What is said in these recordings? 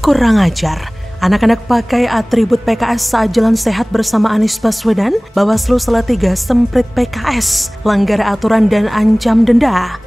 Kurang ajar. Anak-anak pakai atribut PKS saat jalan sehat bersama Anies Baswedan, Bawaslu Salatiga semprit PKS, langgar aturan dan ancam denda.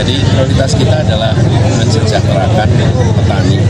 Jadi prioritas kita adalah mensejahterakan petani.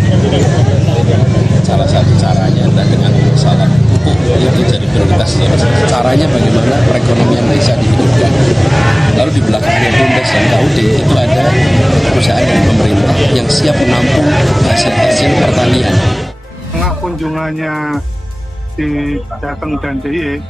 Salah satu caranya adalah dengan masalah pupuk itu jadi prioritas. Caranya bagaimana perekonomian desa dihidupkan. Lalu di belakangnya BUMDes dan KUD itu ada perusahaan pemerintah yang siap menampung hasil-hasil pertanian. Tengah kunjungannya di Jateng dan DIY,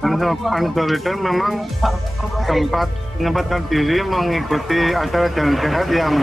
Anies Baswedan memang sempat menyempatkan diri mengikuti acara jalan sehat yang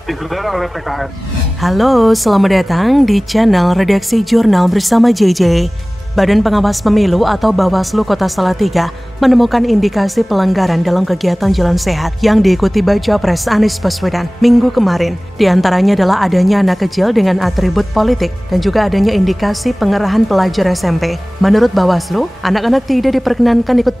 digelar oleh PKS. Halo, selamat datang di channel Redaksi Jurnal bersama JJ. Badan Pengawas Pemilu atau Bawaslu Kota Salatiga menemukan indikasi pelanggaran dalam kegiatan jalan sehat yang diikuti Baca Pres Anies Baswedan minggu kemarin. Di antaranya adalah adanya anak kecil dengan atribut politik dan juga adanya indikasi pengerahan pelajar SMP. Menurut Bawaslu, anak-anak tidak diperkenankan ikut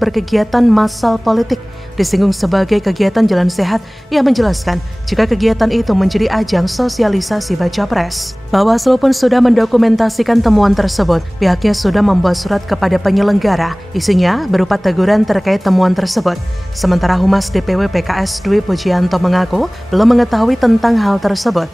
berkegiatan massal politik disinggung sebagai kegiatan jalan sehat, ia menjelaskan jika kegiatan itu menjadi ajang sosialisasi baca pres. Bawaslu pun sudah mendokumentasikan temuan tersebut. Pihaknya sudah membuat surat kepada penyelenggara. Isinya berupa teguran terkait temuan tersebut. Sementara Humas DPW PKS Dwi Pujianto mengaku belum mengetahui tentang hal tersebut.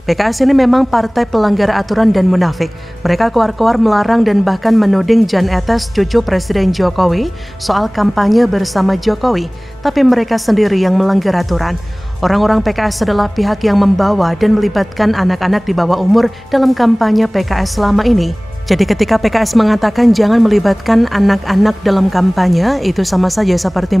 PKS ini memang partai pelanggar aturan dan munafik. Mereka keluar-keluar melarang dan bahkan menuding Jan Etes cucu Presiden Jokowi soal kampanye bersama Jokowi, tapi mereka sendiri yang melanggar aturan. Orang-orang PKS adalah pihak yang membawa dan melibatkan anak-anak di bawah umur dalam kampanye PKS selama ini. Jadi ketika PKS mengatakan jangan melibatkan anak-anak dalam kampanye, itu sama saja seperti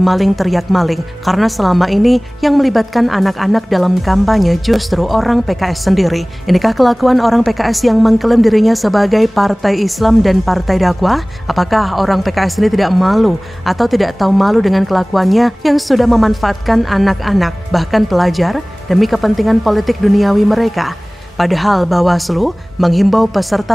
maling teriak maling. Karena selama ini yang melibatkan anak-anak dalam kampanye justru orang PKS sendiri. Inikah kelakuan orang PKS yang mengklaim dirinya sebagai partai Islam dan partai dakwah? Apakah orang PKS ini tidak malu atau tidak tahu malu dengan kelakuannya yang sudah memanfaatkan anak-anak, bahkan pelajar, demi kepentingan politik duniawi mereka? Padahal Bawaslu menghimbau peserta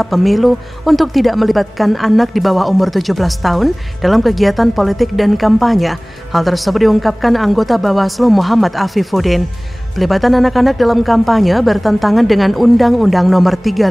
pemilu untuk tidak melibatkan anak di bawah umur 17 tahun dalam kegiatan politik dan kampanye. Hal tersebut diungkapkan anggota Bawaslu Muhammad Afifuddin. Pelibatan anak-anak dalam kampanye bertentangan dengan Undang-Undang Nomor 35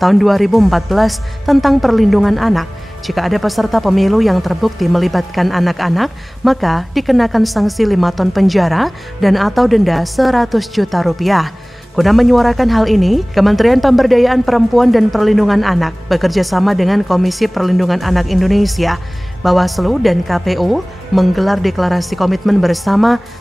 Tahun 2014 tentang Perlindungan Anak. Jika ada peserta pemilu yang terbukti melibatkan anak-anak, maka dikenakan sanksi 5 ton penjara dan atau denda 100 juta rupiah. Guna menyuarakan hal ini, Kementerian Pemberdayaan Perempuan dan Perlindungan Anak bekerja sama dengan Komisi Perlindungan Anak Indonesia, Bawaslu, dan KPU menggelar deklarasi komitmen bersama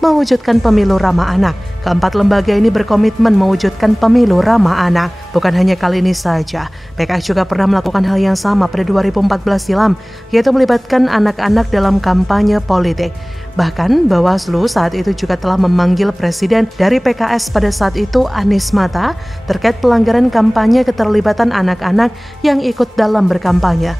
mewujudkan pemilu ramah anak. Keempat lembaga ini berkomitmen mewujudkan pemilu ramah anak. Bukan hanya kali ini saja, PKS juga pernah melakukan hal yang sama pada 2014 silam, yaitu melibatkan anak-anak dalam kampanye politik. Bahkan Bawaslu saat itu juga telah memanggil Presiden dari PKS pada saat itu Anies Mata terkait pelanggaran kampanye keterlibatan anak-anak yang ikut dalam berkampanye.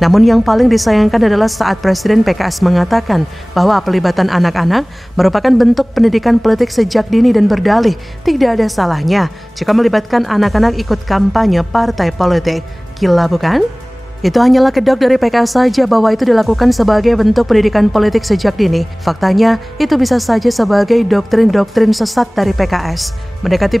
Namun yang paling disayangkan adalah saat Presiden PKS mengatakan bahwa pelibatan anak-anak merupakan bentuk pendidikan politik sejak dini dan berdalih tidak ada salahnya jika melibatkan anak-anak ikut kampanye partai politik. Gila bukan? Itu hanyalah kedok dari PKS saja bahwa itu dilakukan sebagai bentuk pendidikan politik sejak dini. Faktanya, itu bisa saja sebagai doktrin-doktrin sesat dari PKS. Mendekati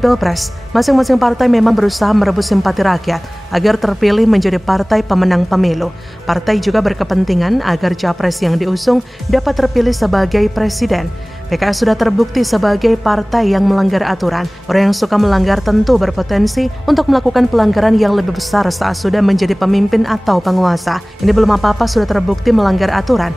Pilpres, masing-masing partai memang berusaha merebut simpati rakyat agar terpilih menjadi partai pemenang pemilu. Partai juga berkepentingan agar capres yang diusung dapat terpilih sebagai presiden. PKS sudah terbukti sebagai partai yang melanggar aturan. Orang yang suka melanggar tentu berpotensi untuk melakukan pelanggaran yang lebih besar saat sudah menjadi pemimpin atau penguasa. Ini belum apa-apa sudah terbukti melanggar aturan.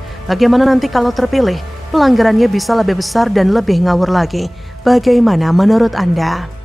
Bagaimana nanti kalau terpilih? Pelanggarannya bisa lebih besar dan lebih ngawur lagi. Bagaimana menurut Anda?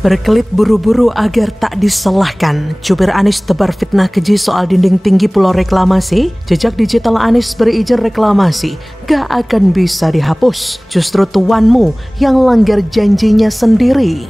Berkelit buru-buru agar tak disalahkan, Jubir Anies tebar fitnah keji soal dinding tinggi pulau reklamasi, jejak digital Anies berizin reklamasi, gak akan bisa dihapus. Justru tuanmu yang langgar janjinya sendiri.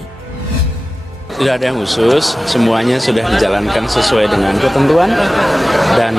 Tidak ada yang khusus, semuanya sudah dijalankan sesuai dengan ketentuan. Dan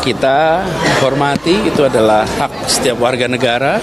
kita hormati itu adalah hak setiap warga negara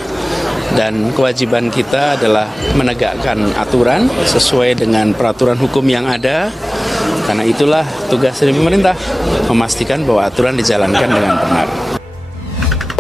dan kewajiban kita adalah menegakkan aturan sesuai dengan peraturan hukum yang ada. Karena itulah tugas dari pemerintah memastikan bahwa aturan dijalankan dengan benar.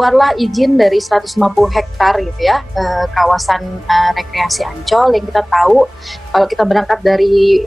keluarlah izin dari 150 hektar gitu ya eh, kawasan eh, rekreasi Ancol yang kita tahu kalau kita berangkat dari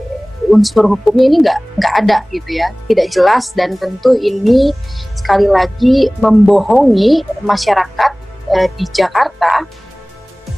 unsur hukumnya ini nggak nggak ada gitu ya tidak jelas dan tentu ini sekali lagi membohongi masyarakat eh, di Jakarta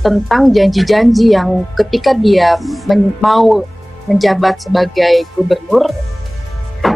tentang janji-janji yang ketika dia men mau menjabat sebagai gubernur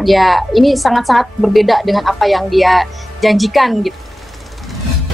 ya ini sangat-sangat berbeda dengan apa yang dia janjikan gitu.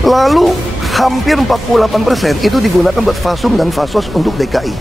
Lalu hampir 48% itu digunakan buat fasum dan fasos untuk DKI.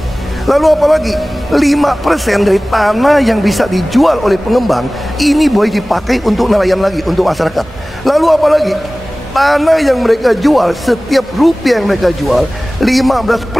Lalu apalagi 5% dari tanah yang bisa dijual oleh pengembang ini boleh dipakai untuk nelayan lagi untuk masyarakat. Lalu apalagi tanah yang mereka jual? Setiap rupiah yang mereka jual 15%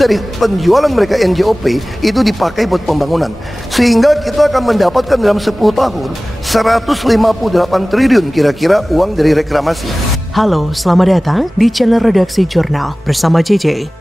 dari penjualan mereka NJOP itu dipakai buat pembangunan. Sehingga kita akan mendapatkan dalam 10 tahun 158 triliun kira-kira uang dari reklamasi. Halo, selamat datang di channel Redaksi Jurnal bersama JJ.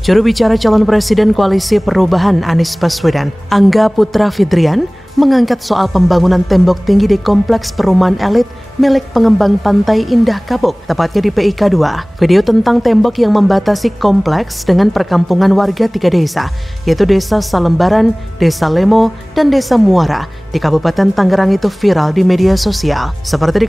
Juru bicara calon presiden koalisi perubahan Anies Baswedan, Angga Putra Fidrian, mengangkat soal pembangunan tembok tinggi di kompleks perumahan elit milik pengembang pantai Indah Kapuk, tepatnya di PIK 2. Video tentang tembok yang membatasi kompleks dengan perkampungan warga tiga desa, yaitu Desa Salembaran, Desa Lemo, dan Desa Muara di Kabupaten Tangerang itu viral di media sosial. Seperti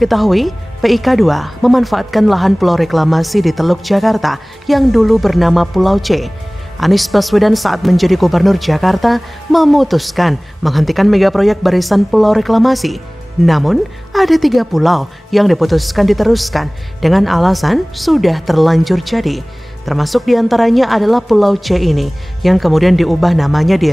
diketahui, PIK 2 memanfaatkan lahan pulau reklamasi di Teluk Jakarta yang dulu bernama Pulau C Anies Baswedan saat menjadi gubernur Jakarta memutuskan menghentikan mega proyek barisan pulau reklamasi. Namun, ada tiga pulau yang diputuskan diteruskan dengan alasan sudah terlanjur jadi termasuk di antaranya adalah Pulau C ini, yang kemudian diubah namanya di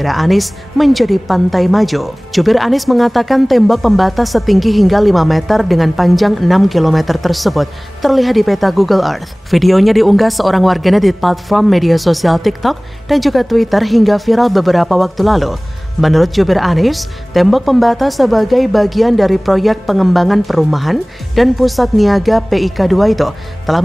era Anis menjadi Pantai Majo. Jubir Anis mengatakan tembok pembatas setinggi hingga 5 meter dengan panjang 6 km tersebut terlihat di peta Google Earth. Videonya diunggah seorang warganet di platform media sosial TikTok dan juga Twitter hingga viral beberapa waktu lalu. Menurut jubir Anies, tembok pembatas sebagai bagian dari proyek pengembangan perumahan dan pusat niaga PIK 2 itu telah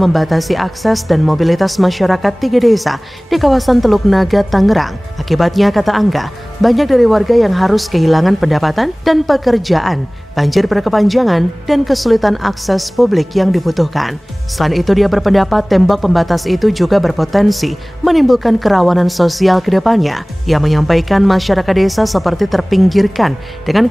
membatasi akses dan mobilitas masyarakat tiga desa di kawasan Teluk Naga, Tangerang. Akibatnya, kata Angga, banyak dari warga yang harus kehilangan pendapatan dan pekerjaan banjir berkepanjangan, dan kesulitan akses publik yang dibutuhkan. Selain itu, dia berpendapat tembok pembatas itu juga berpotensi menimbulkan kerawanan sosial ke depannya. Ia menyampaikan masyarakat desa seperti terpinggirkan dengan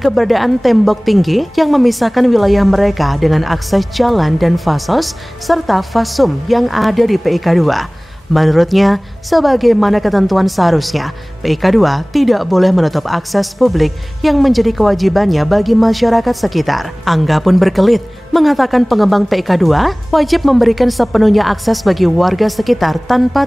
keberadaan tembok tinggi yang memisahkan wilayah mereka dengan akses jalan dan fasos serta fasum yang ada di PIK 2. Menurutnya, sebagaimana ketentuan seharusnya, PIK 2 tidak boleh menutup akses publik yang menjadi kewajibannya bagi masyarakat sekitar. Angga pun berkelit, mengatakan pengembang PIK 2 wajib memberikan sepenuhnya akses bagi warga sekitar tanpa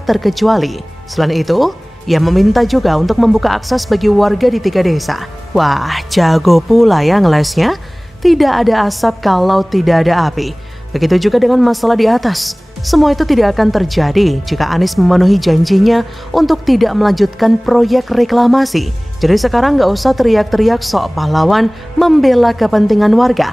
terkecuali. Selain itu, ia meminta juga untuk membuka akses bagi warga di tiga desa. Wah, jago pula ya ngelesnya. Tidak ada asap kalau tidak ada api. Begitu juga dengan masalah di atas. Semua itu tidak akan terjadi jika Anies memenuhi janjinya untuk tidak melanjutkan proyek reklamasi. Jadi sekarang nggak usah teriak-teriak sok pahlawan membela kepentingan warga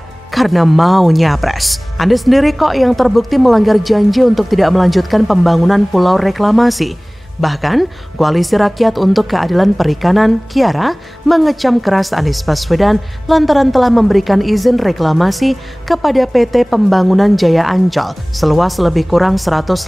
karena mau nyapres. Anda sendiri kok yang terbukti melanggar janji untuk tidak melanjutkan pembangunan pulau reklamasi. Bahkan, Koalisi Rakyat untuk Keadilan Perikanan, Kiara, mengecam keras Anies Baswedan lantaran telah memberikan izin reklamasi kepada PT Pembangunan Jaya Ancol seluas lebih kurang 150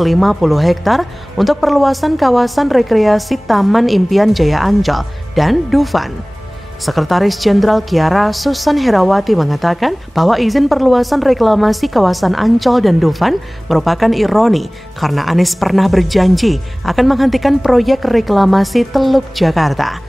hektar untuk perluasan kawasan rekreasi Taman Impian Jaya Ancol dan Dufan. Sekretaris Jenderal Kiara Susan Herawati mengatakan bahwa izin perluasan reklamasi kawasan Ancol dan Dufan merupakan ironi karena Anies pernah berjanji akan menghentikan proyek reklamasi Teluk Jakarta.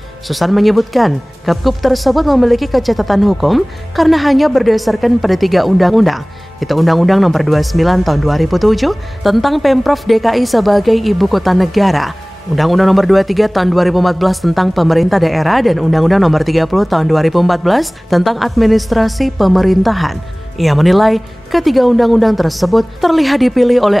Susan menyebutkan, Gapkup tersebut memiliki kecatatan hukum karena hanya berdasarkan pada tiga undang-undang, yaitu Undang-Undang Nomor 29 Tahun 2007 tentang Pemprov DKI sebagai ibu kota negara, Undang-Undang Nomor 23 Tahun 2014 tentang Pemerintah Daerah dan Undang-Undang Nomor 30 Tahun 2014 tentang Administrasi Pemerintahan. Ia menilai ketiga undang-undang tersebut terlihat dipilih oleh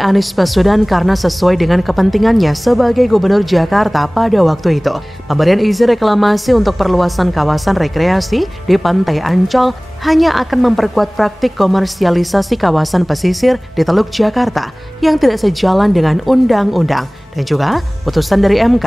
Anies Baswedan karena sesuai dengan kepentingannya sebagai gubernur Jakarta pada waktu itu. Pemberian izin reklamasi untuk perluasan kawasan rekreasi di Pantai Ancol hanya akan memperkuat praktik komersialisasi kawasan pesisir di Teluk Jakarta yang tidak sejalan dengan undang-undang dan juga putusan dari MK.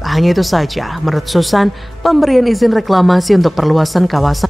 Tak hanya itu saja, menurut Susan, pemberian izin reklamasi untuk perluasan kawasan